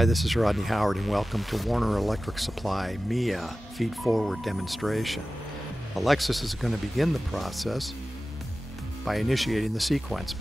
Hi, this is Rodney Howard, and welcome to Werner Electric Supply MIA feed forward demonstration. Alexis is going to begin the process by initiating the sequence.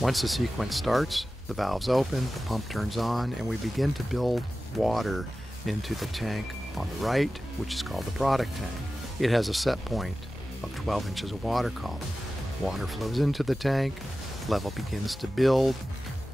Once the sequence starts, the valves open, the pump turns on, and we begin to build water into the tank on the right, which is called the product tank. It has a set point of 12 inches of water column. Water flows into the tank, level begins to build,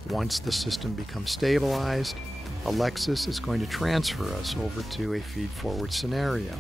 once the system becomes stabilized, Alexis is going to transfer us over to a feed-forward scenario.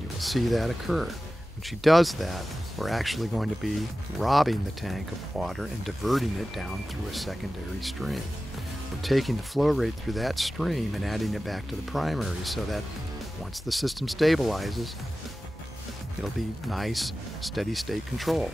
You will see that occur. When she does that, we're actually going to be robbing the tank of water and diverting it down through a secondary stream. We're taking the flow rate through that stream and adding it back to the primary so that once the system stabilizes, it'll be nice, steady state control.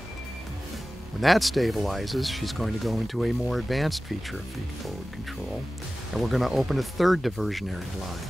When that stabilizes, she's going to go into a more advanced feature of feed-forward control, and we're going to open a third diversionary line.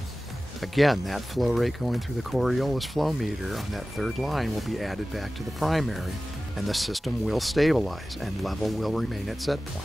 Again, that flow rate going through the Coriolis flow meter on that third line will be added back to the primary, and the system will stabilize and level will remain at set point.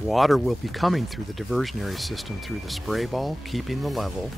Water will be coming through the diversionary system through the spray ball, keeping the level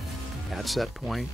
at set point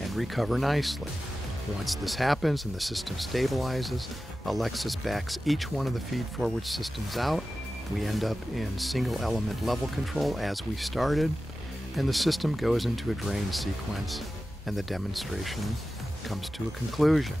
and recover nicely. Once this happens and the system stabilizes, Alexis backs each one of the feed-forward systems out. We end up in single element level control as we started, and the system goes into a drain sequence and the demonstration comes to a conclusion.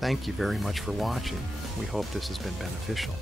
Thank you very much for watching. We hope this has been beneficial.